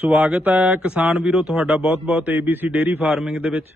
ਸਵਾਗਤ ਹੈ ਕਿਸਾਨ ਵੀਰੋ ਤੁਹਾਡਾ ਬਹੁਤ-ਬਹੁਤ ABC ਡੇਰੀ ਫਾਰਮਿੰਗ ਦੇ ਵਿੱਚ।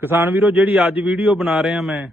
ਕਿਸਾਨ ਵੀਰੋ, ਜਿਹੜੀ ਅੱਜ ਵੀਡੀਓ ਬਣਾ ਰਿਹਾ ਮੈਂ,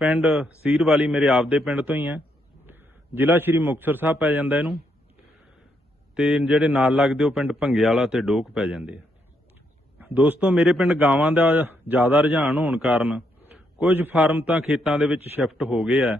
ਪਿੰਡ ਸੀਰਵਾਲੀ ਮੇਰੇ ਆਪਦੇ ਪਿੰਡ ਤੋਂ ਹੀ ਹੈ। ਜ਼ਿਲ੍ਹਾ ਸ਼੍ਰੀ ਮੁਕਤਸਰ ਸਾਹਿਬ ਪੈ ਜਾਂਦਾ ਇਹਨੂੰ। ਤੇ ਜਿਹੜੇ ਨਾਲ ਲੱਗਦੇ ਉਹ ਪਿੰਡ ਭੰਗੇ ਵਾਲਾ ਤੇ ਡੋਕ ਪੈ ਜਾਂਦੇ ਆ। ਦੋਸਤੋ, ਮੇਰੇ ਪਿੰਡ ਗਾਵਾਂ ਦਾ ਜ਼ਿਆਦਾ ਰੁਝਾਨ ਹੋਣ ਕਾਰਨ ਕੁਝ ਫਾਰਮ ਤਾਂ ਖੇਤਾਂ ਦੇ ਵਿੱਚ ਸ਼ਿਫਟ ਹੋ ਗਏ ਆ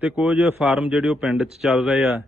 ਤੇ ਕੁਝ ਫਾਰਮ ਜਿਹੜੇ ਉਹ ਪਿੰਡ 'ਚ ਚੱਲ ਰਹੇ ਆ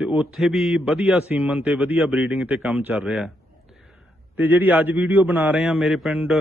ਤੇ ਉੱਥੇ ਵੀ ਵਧੀਆ ਸੀਮਨ ਤੇ ਵਧੀਆ ਬਰੀਡਿੰਗ ਤੇ ਕੰਮ ਚੱਲ ਰਿਹਾ ਹੈ। ਤੇ ਜਿਹੜੀ ਅੱਜ ਵੀਡੀਓ ਬਣਾ ਰਹੇ ਆ ਮੇਰੇ ਪਿੰਡ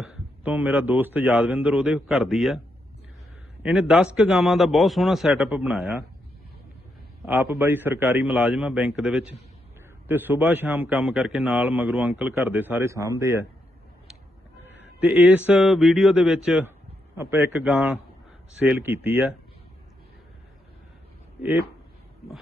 ਤੋਂ ਮੇਰਾ ਦੋਸਤ ਯਾਦਵਿੰਦਰ, ਉਹਦੇ ਘਰ ਦੀ ਹੈ। ਇਹਨੇ 10 ਕ ਗਾਵਾਂ ਦਾ ਬਹੁਤ ਸੋਹਣਾ ਸੈਟਅਪ ਬਣਾਇਆ। ਆਪ ਬਾਈ ਸਰਕਾਰੀ ਮੁਲਾਜ਼ਮ ਆ ਬੈਂਕ ਦੇ ਵਿੱਚ ਤੇ ਸਵੇਰ ਸ਼ਾਮ ਕੰਮ ਕਰਕੇ ਨਾਲ ਮਗਰੋਂ ਅੰਕਲ ਘਰ ਦੇ ਸਾਰੇ ਸਾਂਭਦੇ ਆ ਤੇ ਇਸ ਵੀਡੀਓ ਦੇ ਵਿੱਚ ਆਪਾਂ ਇੱਕ ਗਾਂ ਸੇਲ ਕੀਤੀ ਹੈ। ਇਹ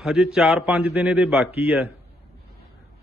ਹਜੇ 4-5 ਦਿਨ ਇਹਦੇ ਬਾਕੀ ਹੈ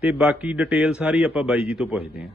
ਤੇ ਬਾਕੀ ਡਿਟੇਲ ਸਾਰੀ ਆਪਾਂ ਬਾਈ ਜੀ ਤੋਂ ਪੁੱਛਦੇ ਹਾਂ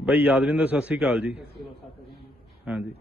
ਬਾਈ ਯਾਦਵਿੰਦਰ ਸਤਿ ਸ੍ਰੀ ਅਕਾਲ ਜੀ। ਹਾਂਜੀ।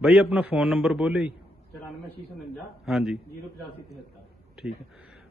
ਬਾਈ ਆਪਣਾ ਫੋਨ ਨੰਬਰ ਬੋਲੇ ਜੀ। 94649 ਹਾਂਜੀ। 08573 ਠੀਕ ਹੈ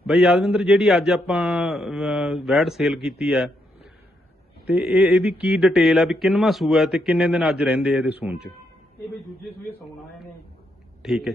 ਬਾਈ ਯਾਦਵਿੰਦਰ ਜਿਹੜੀ ਅੱਜ ਆਪਾਂ ਵੈਡ ਸੇਲ ਕੀਤੀ ਹੈ ਤੇ ਇਹ ਇਹਦੀ ਕੀ ਡਿਟੇਲ ਹੈ ਵੀ ਕਿੰਨਵਾਂ ਸੂਆ ਤੇ ਕਿੰਨੇ ਦਿਨ ਅੱਜ ਰਹਿੰਦੇ ਆ ਇਹਦੇ ਸੂਣ ਚ? ਇਹ ਵੀ ਦੂਜੇ ਸੂਏ ਸੌਣ ਆਏ ਨੇ। ਠੀਕ ਹੈ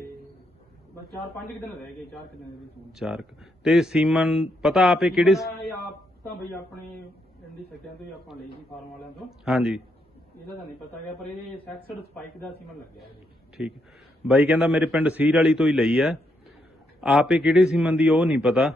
ਬਸ 4-5 ਦਿਨ ਰਹਿ ਗਏ 4 ਦਿਨ ਦੇ ਸੂਣ ਚਾਰ ਕੁ। ਤੇ ਸੀਮਨ ਪਤਾ ਆਪੇ ਕਿਹੜੇ ਸ- ਇਹ ਆਪ ਤਾਂ ਬਈ ਆਪਣੇ ਇੰਡੀ ਸਕਿਆਂ ਤੋਂ ਹੀ ਆਪਾਂ ਲਈ ਸੀ ਫਾਰਮ ਵਾਲਿਆਂ ਤੋਂ। ਹਾਂਜੀ। ਇਹਦਾ ਤਾਂ ਨਹੀਂ ਪਤਾ ਗਿਆ ਪਰ ਇਹਦੇ ਸੈਕਸਡ ਸਪਾਈਕ ਦਾ ਸੀਮਨ ਲੱਗਿਆ ਇਹਦੇ ਠੀਕ। ਹੈ। ਬਾਈ ਕਹਿੰਦਾ ਮੇਰੇ ਪਿੰਡ ਸੀਰ ਵਾਲੀ ਤੋਂ ਹੀ ਲਈ ਹੈ। ਆਪੇ ਕਿਹੜੇ ਸੀਮਨ ਦੀ ਉਹ ਨਹੀਂ ਪਤਾ।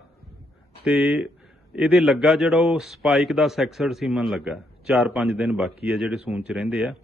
ਤੇ ਇਹਦੇ ਲੱਗਾ ਜਿਹੜਾ ਉਹ ਸਪਾਈਕ ਦਾ ਸੈਕਸਡ ਸੀਮਨ ਲੱਗਾ। 4-5 ਦਿਨ ਬਾਕੀ ਹੈ ਜਿਹੜੇ ਸੂਨ ਚ ਰਹਿੰਦੇ ਆ।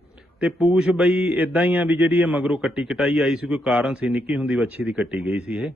ਤੇ ਪੂਛ ਬਈ ਇਦਾਂ ਹੀ ਆ ਵੀ ਜਿਹੜੀ ਇਹ ਮਗਰੋਂ ਕੱਟੀ ਕਟਾਈ ਆਈ ਸੀ ਕੋਈ ਕਾਰਨ ਸੀ ਨਿੱਕੀ ਹੁੰਦੀ ਵੱਛੀ ਦੀ ਕੱਟੀ ਗਈ ਸੀ ਇਹ।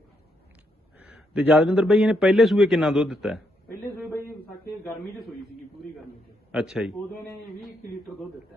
ਤੇ ਜਦਵਿੰਦਰ ਬਈ ਇਹਨੇ ਪਹਿਲੇ ਸੂਏ ਕਿੰਨਾ ਦੁੱਧ ਦਿੱਤਾ? ਹੈ? ਪਹਿਲੇ ਸੂਏ ਬਈ ਸਾਕੇ ਗਰਮੀ 'ਚ ਸੂਈ ਸੀਗੀ ਪੂਰੀ ਗਰਮੀ 'ਚ। ਅੱਛਾ ਜੀ। ਉਦੋਂ ਨੇ 20 ਲੀਟਰ ਦੁੱਧ ਦਿੱਤਾ।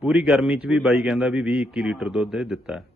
ਪੂਰੀ ਗਰਮੀ ਚ ਵੀ ਬਾਈ ਕਹਿੰਦਾ ਵੀ 20 21 ਲੀਟਰ ਦੁੱਧ ਇਹ ਦਿੱਤਾ। ਹੈ।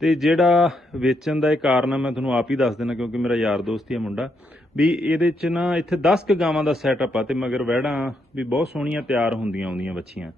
ਤੇ ਜਿਹੜਾ ਵੇਚਣ ਦਾ ਇਹ ਕਾਰਨ ਮੈਂ ਤੁਹਾਨੂੰ ਆਪ ਹੀ ਦੱਸ ਦੇਣਾ ਕਿਉਂਕਿ ਮੇਰਾ ਯਾਰ ਦੋਸਤ ਹੀ ਆ ਮੁੰਡਾ। ਵੀ ਇਹਦੇ ਚ ਨਾ ਇੱਥੇ 10 ਕ ਗਾਵਾਂ ਦਾ ਸੈਟਅਪ ਆ ਤੇ ਮਗਰ ਵਹਿੜਾਂ ਵੀ ਬਹੁਤ ਸੋਹਣੀਆਂ ਤਿਆਰ ਹੁੰਦੀਆਂ ਆਉਂਦੀਆਂ ਬੱਚੀਆਂ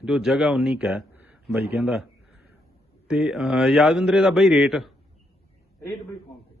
ਜੋ ਜਗ੍ਹਾ ਉਨੀ ਕੁ ਹੈ ਬਾਈ ਕਹਿੰਦਾ। ਤੇ ਯਾਦਵਿੰਦਰੇ ਦਾ ਬਾਈ ਰੇਟ ਰੇਟ ਬਈ ਫੋਨ ਤੇ।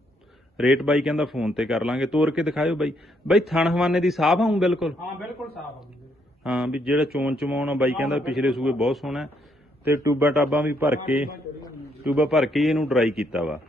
ਰੇਟ ਬਾਈ ਕਹਿੰਦਾ ਫੋਨ ਤੇ ਕਰ ਲਾਂਗੇ। ਤੋਰ ਕੇ ਦਿਖਾਇਓ ਬਾਈ। ਬਾਈ ਥਣ ਹਵਾਨੇ ਦੀ ਸਾਫ਼ ਆਉਂ ਬਿਲਕੁਲ? ਹਾਂ ਬਿਲਕੁਲ ਸਾਫ਼ ਆ ਹਾਂ ਵੀ ਜਿਹੜਾ ਚੋਣ ਚਮਾਉਣ ਬਾਈ ਕਹਿੰਦਾ ਪਿਛਲੇ ਸੂਏ ਬਹੁਤ ਸੋਹਣਾ ਤੇ ਟੂਬਾ ਟਾਬਾਂ ਵੀ ਭਰ ਕੇ ਟੂਬਾ ਭਰ ਕੇ ਇਹਨੂੰ ਡਰਾਈ ਕੀਤਾ ਵਾ।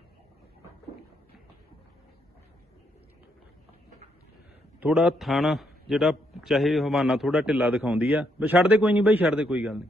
ਥੋੜਾ ਥਣ ਜਿਹੜਾ ਚਾਹੇ ਹਵਾਨਾ ਥੋੜਾ ਢਿੱਲਾ ਦਿਖਾਉਂਦੀ ਆ। ਬਈ ਛੱਡਦੇ ਕੋਈ ਨਹੀਂ ਬਾਈ ਛੱਡਦੇ ਕੋਈ ਗੱਲ ਨਹੀਂ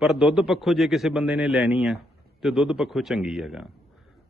ਪਰ ਦੁੱਧ ਪੱਖੋਂ ਜੇ ਕਿਸੇ ਬੰਦੇ ਨੇ ਲੈਣੀ ਆ, ਤੇ ਦੁੱਧ ਪੱਖੋਂ ਚੰਗੀ ਹੈਗਾ।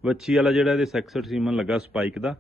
ਵੱਛੀ ਵਾਲਾ ਜਿਹੜਾ ਇਹਦੇ ਸੈਕਸਡ ਸੀਮਨ ਲੱਗਾ ਸਪਾਈਕ ਦਾ।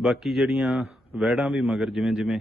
ਬਾਕੀ ਜਿਹੜੀਆਂ ਵਹਿੜਾਂ ਵੀ ਮਗਰ ਜਿਵੇਂ ਜਿਵੇਂ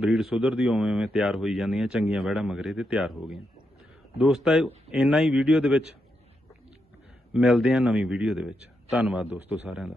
ਬਰੀਡ ਸੁਧਰਦੀ ਉਵੇਂ ਉਵੇਂ ਤਿਆਰ ਹੋਈ ਜਾਂਦੀਆਂ, ਚੰਗੀਆਂ ਵਹਿੜਾਂ ਮਗਰ ਇਹਦੇ ਤਿਆਰ ਹੋ ਗਈਆਂ। ਦੋਸਤਾ, ਇੰਨਾ ਹੀ ਵੀਡੀਓ ਦੇ ਵਿੱਚ ਮਿਲਦੇ ਆ ਨਵੀਂ ਵੀਡੀਓ ਦੇ ਵਿੱਚ। ਧੰਨਵਾਦ ਦੋਸਤੋ ਸਾਰਿਆਂ ਦਾ।